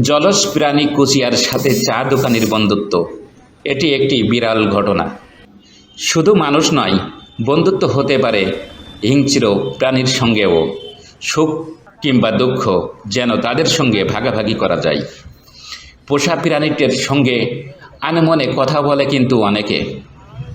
জলজ প্রাণী কুচিয়ার সাথে চা দোকানির বন্ধুত্ব। এটি একটি বিরাল ঘটনা। শুধু মানুষ নয়, বন্ধুত্ব হতে পারে হিংস্র প্রাণীর সঙ্গেও। সুখ কিংবা দুঃখ যেন তাদের সঙ্গে ভাগাভাগি করা যায়। পোষা প্রাণীটির সঙ্গে আনমনে কথা বলে কিন্তু অনেকে।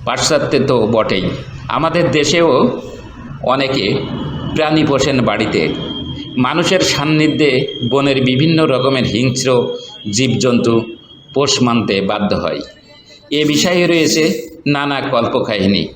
পাশ্চাত্যে তো বটেই। আমাদের দেশেও অনেকে প্রাণী পোষেন বাড়িতে। মানুষের সান্নিধ্যে বনের বিভিন্ন রকমের হিংস্র জীবজন্তু পোষ মানতে বাধ্য হয়। এ বিষয়ে রয়েছে নানা কল্পকাহিনী।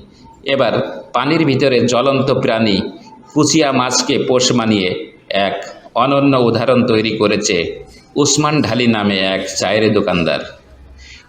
এবার পানির ভিতরে জ্বলন্ত প্রাণী কুচিয়া মাছকে পোষ মানিয়ে এক অনন্য উদাহরণ তৈরি করেছে উসমান ঢালি নামে এক চায়ের দোকানদার।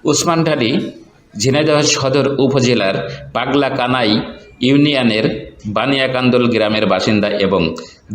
উসমান ঢালি ঝিনাইদহ সদর উপজেলার পাগলা কানাই ইউনিয়নের বানিয়াকান্দল গ্রামের বাসিন্দা এবং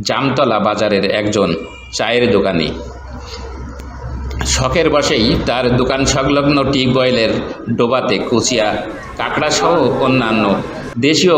জামতলা বাজারের একজন চায়ের দোকানি। শখের বসেই তার দোকান সংলগ্ন টিউবওয়েলের ডোবাতে কুচিয়া কাঁকড়া সহ অন্যান্য দেশীয়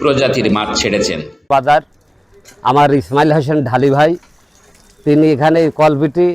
প্রজাতির মাছ ছেড়েছেন। বাজার, আমার ইসমাইল হোসেন ঢালি ভাই, তিনি এখানে কলবিটি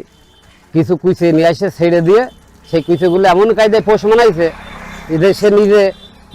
কিছু কুচে নিয়ে আসে ছেড়ে দিয়ে, সেই কুচেগুলো এমন কায়দায় পোষ মানাইছে এদের সে নিজে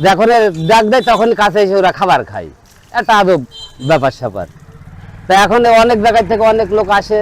যখন ডাক দেয় তখন কাছে এসে ওরা খাবার খায়। একটা আদব ব্যাপার স্যাপার। তা এখন অনেক জায়গায় থেকে অনেক লোক আসে,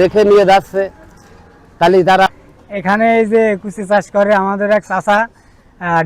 দেখে নিয়ে যাচ্ছে। তাহলে তারা এখানে এই যে কুচি চাষ করে আমাদের এক চাষা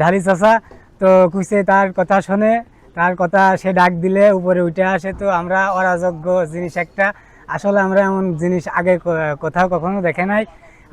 ঢালি চাষা, তো কুচে তার কথা শোনে, তার কথা সে ডাক দিলে, উপরে উঠে আসে। তো আমরা অরাযোগ্য জিনিস একটা। আসলে আমরা এমন জিনিস আগে কোথাও কখনো দেখে নাই।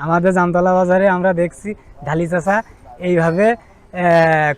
আমাদের জামতলা বাজারে আমরা দেখছি ঢালি চাষা। এইভাবে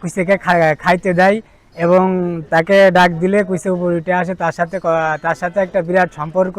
কুচিকে খাইতে দেয় এবং তাকে ডাক দিলে কুচে উপরে উঠে আসে। তার সাথে তার সাথে একটা বিরাট সম্পর্ক।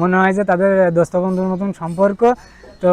মনে হয় যে তাদের দোস্ত বন্ধুর মতন সম্পর্ক। তো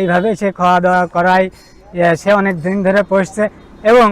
এইভাবে সে খাওয়া দাওয়া করায় সে অনেক দিন ধরে পড়ছে এবং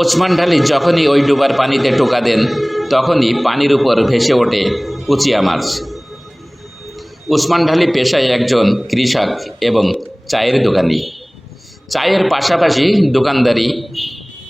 ওসমান ঢালি যখনই ওই ডোবার পানিতে টোকা দেন, তখনই পানির উপর ভেসে ওঠে কুচিয়া মাছ। ওসমান ঢালি পেশায় একজন কৃষক এবং চায়ের দোকানি। চায়ের পাশাপাশি দোকানদারি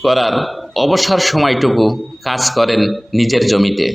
করার অবসর সময়টুকু কাজ করেন নিজের জমিতে।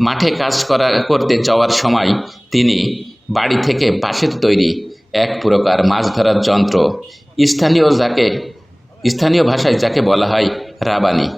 মাঠে কাজ করা, করতে যাওয়ার সময় তিনি বাড়ি থেকে বাঁশের তৈরি এক প্রকার মাছ ধরার যন্ত্র, স্থানীয় যাকে, স্থানীয় ভাষায় যাকে বলা হয় রাবানি।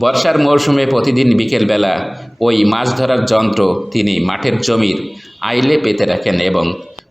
বর্ষার মৌসুমে প্রতিদিন বিকেলবেলা ওই মাছ ধরার যন্ত্র তিনি মাঠের জমির আইলে পেতে রাখেন এবং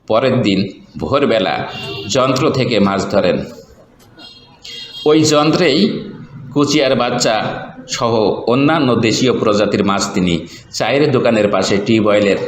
পরের দিন ভোরবেলা যন্ত্র থেকে মাছ ধরেন। ওই যন্ত্রেই কুচিয়ার বাচ্চা সহ অন্যান্য দেশীয় প্রজাতির মাছ তিনি চায়ের দোকানের পাশে টিউবওয়েলের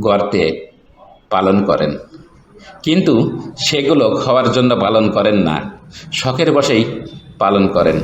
গর্তে পালন করেন। কিন্তু সেগুলো খাওয়ার জন্য পালন করেন না, শখের বসেই পালন করেন।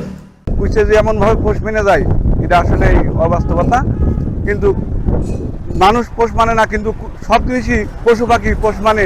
কুচে যে এমনভাবে পোষ মেনে যায়, এটা আসলে অবাস্তবতা। কিন্তু মানুষ পোষ মানে না, কিন্তু সব জিনিসই পশু পাখি পোষ মানে।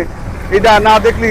এটা না দেখলে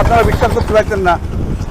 আপনারা বিশ্বাস করতে পারছেন না।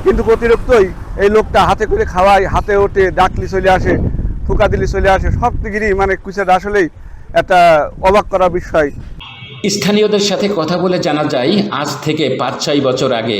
কিন্তু অতিরিক্তই এই লোকটা হাতে করে খাওয়ায়, হাতে ওঠে, ডাকলি চলে আসে, ঠোকা দিলি চলে আসে, সব দিকেরই মানে কুচেটা আসলেই একটা অবাক করা বিষয়। স্থানীয়দের সাথে কথা বলে জানা যায়, আজ থেকে পাঁচ ছয় বছর আগে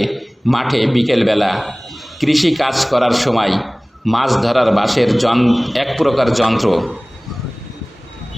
মাঠে বিকেলবেলা কৃষি কাজ করার সময় মাছ ধরার বাঁশের জন এক প্রকার যন্ত্র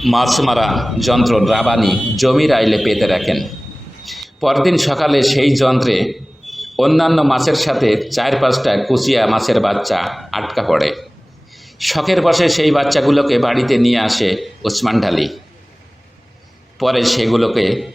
মাছ মারা যন্ত্র রাবানি জমির আইলে পেতে রাখেন। পরদিন সকালে সেই যন্ত্রে অন্যান্য মাছের সাথে চার পাঁচটা কুচিয়া মাছের বাচ্চা আটকা পড়ে। শখের বসে সেই বাচ্চাগুলোকে বাড়িতে নিয়ে আসে ওসমান ঢালি। পরে সেগুলোকে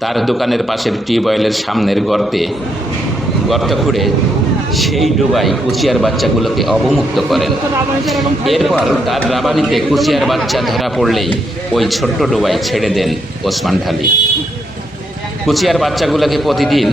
তার দোকানের পাশের টিউবওয়েলের সামনের গর্তে, গর্ত খুঁড়ে সেই ডুবাই কুচিয়ার বাচ্চাগুলোকে অবমুক্ত করেন। এরপর তার রাবানিতে কুচিয়ার বাচ্চা ধরা পড়লেই ওই ছোট্ট ডুবাই ছেড়ে দেন ওসমান ঢালি। কুচিয়ার বাচ্চাগুলোকে প্রতিদিন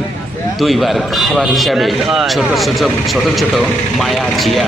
দুইবার খাবার হিসাবে ছোট ছোট ছোট ছোট মায়া, জিয়া,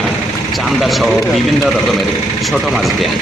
চান্দা সহ বিভিন্ন রকমের ছোট মাছ দেন।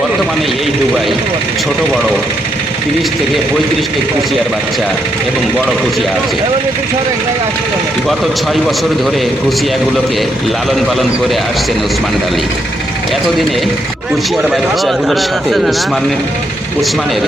বর্তমানে এই ডুবাই ছোট বড় তিরিশ থেকে পঁয়ত্রিশটি কুচিয়ার বাচ্চা এবং বড় কুচিয়া আছে। গত ছয় বছর ধরে কুচিয়াগুলোকে লালন পালন করে আসছেন উসমান ডালি এতদিনে কুচিয়ার বাচ্চাগুলোর সাথে উসমান, উসমানের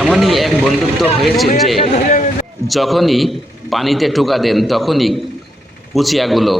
এমনই এক বন্ধুত্ব হয়েছে যে যখনই পানিতে টোকা দেন, তখনই কুচিয়াগুলো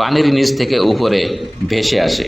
পানির নিচ থেকে উপরে ভেসে আসে।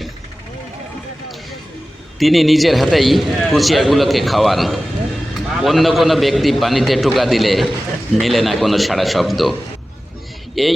তিনি নিজের হাতেই কুচিয়াগুলোকে খাওয়ান। অন্য কোনো ব্যক্তি পানিতে টোকা দিলে মেলে না কোনো সারা শব্দ। এই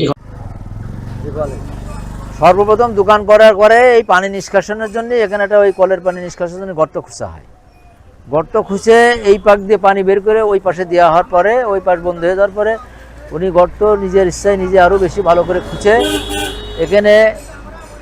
সর্বপ্রথম দোকান করার পরে এই পানি নিষ্কাশনের জন্য এখানে একটা ওই কলের পানি নিষ্কাশনের জন্য গর্ত খুঁজা হয়। গর্ত খুঁজে এই পাক দিয়ে পানি বের করে ওই পাশে দেওয়া হওয়ার পরে, ওই পাশ বন্ধ হয়ে যাওয়ার পরে উনি গর্ত নিজের ইচ্ছায় নিজে আরও বেশি ভালো করে খুঁজে। এখানে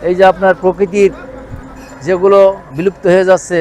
এই যে আপনার প্রকৃতির যেগুলো বিলুপ্ত হয়ে যাচ্ছে,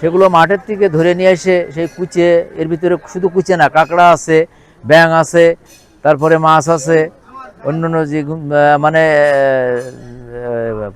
সেগুলো মাঠের থেকে ধরে নিয়ে এসে সেই কুচে, এর ভিতরে শুধু কুচে না, কাঁকড়া আছে ব্যাং আছে, তারপরে মাছ আছে, অন্যান্য যে মানে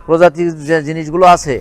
প্রজাতির যে জিনিসগুলো আছে,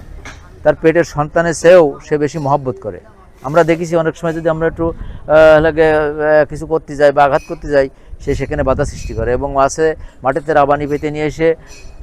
তার পেটের সন্তানের চেয়েও সে বেশি মহব্বত করে। আমরা দেখেছি অনেক সময় যদি আমরা একটু লাগে কিছু করতে যাই বা আঘাত করতে যাই, সে সেখানে বাধা সৃষ্টি করে এবং মাছে মাটিতে রাবানি পেতে নিয়ে এসে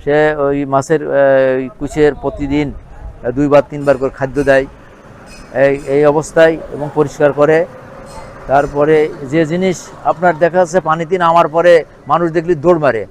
সে ওই মাছের কুচের প্রতিদিন দুইবার, তিনবার করে খাদ্য দেয়। এই এই অবস্থায় এবং পরিষ্কার করে। তারপরে যে জিনিস আপনার দেখা যাচ্ছে পানিতে নামার পরে মানুষ দেখলে দৌড় মারে।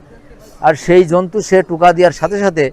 আর সেই জন্তু সে টুকা দেওয়ার সাথে সাথে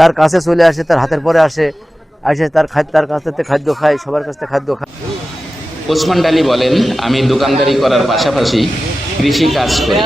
তার কাছে চলে আসে, তার হাতের পরে আসে। আসে তার খাদ্য, তার কাছ থেকে খাদ্য খায়, সবার কাছ থেকে খাদ্য খায়। ওসমান ডালি বলেন, আমি দোকানদারি করার পাশাপাশি কৃষি কাজ করি।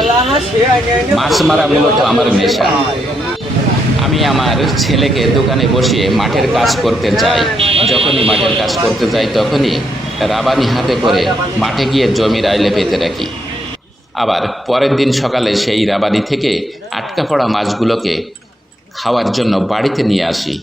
মাছ মারা মূলত আমার নেশা। আমি আমার ছেলেকে দোকানে বসিয়ে মাঠের কাজ করতে যাই যখনই মাঠের কাজ করতে যাই, তখনই রাবানি হাতে করে মাঠে গিয়ে জমির আইলে পেতে রাখি। আবার পরের দিন সকালে সেই রাবানি থেকে আটকা পড়া মাছগুলোকে খাওয়ার জন্য বাড়িতে নিয়ে আসি।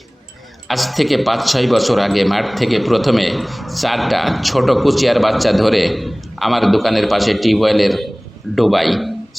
আজ থেকে পাঁচ ছয় বছর আগে মাঠ থেকে প্রথমে চারটা ছোট কুচিয়ার বাচ্চা ধরে আমার দোকানের পাশে টিউবওয়েলের ডোবাই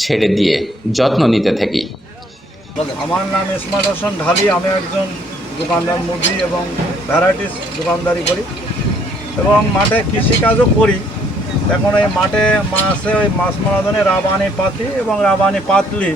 ছেড়ে দিয়ে যত্ন নিতে থাকি। আমার নাম ইসমাইল হোসেন ঢালি, আমি একজন দোকানদার, মুদি এবং ভ্যারাইটিস দোকানদারি করি। এবং মাঠে কৃষিকাজও করি। এখন এই মাঠে মাসে ওই মাছ মারা জন্য রাবানি পাতি এবং রাবানি পাতলি।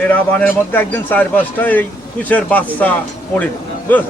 এই রাবানের মধ্যে একদিন চার পাঁচটা এই কুচের বাচ্চা পড়ি বুঝ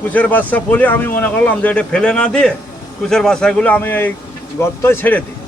কুচের বাচ্চা পড়ি আমি মনে করলাম যে এটা ফেলে না দিয়ে কুচের বাচ্চাগুলো আমি এই গর্তই ছেড়ে দিই।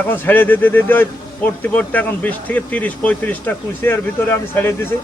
এখন ছেড়ে দিতে দিতে ওই পড়তে পড়তে এখন বিশ থেকে তিরিশ, পঁয়ত্রিশটা কুচে এর ভিতরে আমি ছেড়ে দিছি।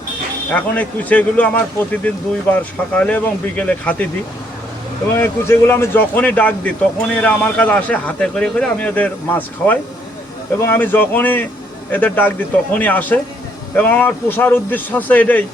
এখন এই কুচেগুলো আমার প্রতিদিন দুইবার সকালে এবং বিকেলে খাতি দিই। এবং এই কুচেগুলো আমি যখনই ডাক দিই, তখনই এরা আমার কাছে আসে, হাতে করে করে আমি এদের মাছ খাওয়াই। এবং আমি যখনই এদের ডাক দিই, তখনই আসে। এবং আমার পোষার উদ্দেশ্য হচ্ছে এটাই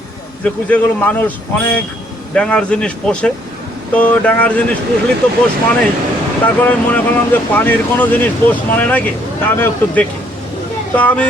যে কুচেগুলো মানুষ অনেক ডাঙার জিনিস পোষে। তো ড্যাঙার জিনিস পুষলি তো পোষ মানেই। তারপরে আমি মনে করলাম যে পানির কোনো জিনিস পোষ মানে নাকি? তা আমি একটু দেখি। তো আমি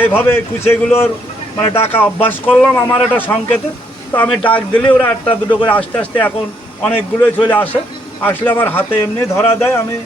এইভাবে কুচেগুলোর মানে ডাকা অভ্যাস করলাম আমার একটা সংকেতে। তো আমি ডাক দিলে ওরা একটা দুটো করে আস্তে আস্তে এখন অনেকগুলোই চলে আসে। আসলে আমার হাতে এমনি ধরা দেয়, আমি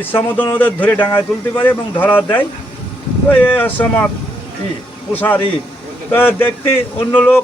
ইচ্ছা মতন ওদের ধরে ডাঙায় তুলতে পারি এবং ধরা দেয়। তো এই হচ্ছে আমার ই পোষার ই তো দেখতে অন্য লোক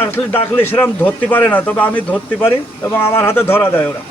আসলে ডাকলে সেরকম ধরতে পারে না, তবে আমি ধরতে পারি এবং আমার হাতে ধরা দেয় ওরা।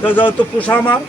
তো যেহেতু পোষা আমার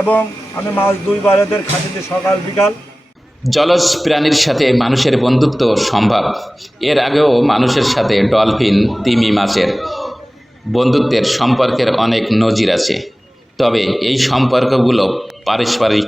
এবং আমি মাছ দুইবার এদের দিই সকাল বিকাল। জলজ প্রাণীর সাথে মানুষের বন্ধুত্ব সম্ভব। এর আগেও মানুষের সাথে ডলফিন, তিমি মাছের বন্ধুত্বের সম্পর্কের অনেক নজির আছে। তবে এই সম্পর্কগুলো পারস্পরিক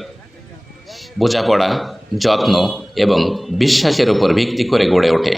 বোঝাপড়া, যত্ন এবং বিশ্বাসের উপর ভিত্তি করে গড়ে ওঠে।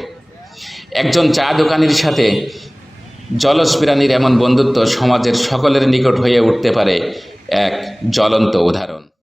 একজন চা দোকানির সাথে জলজ প্রাণীর এমন বন্ধুত্ব সমাজের সকলের নিকট হয়ে উঠতে পারে এক জ্বলন্ত উদাহরণ।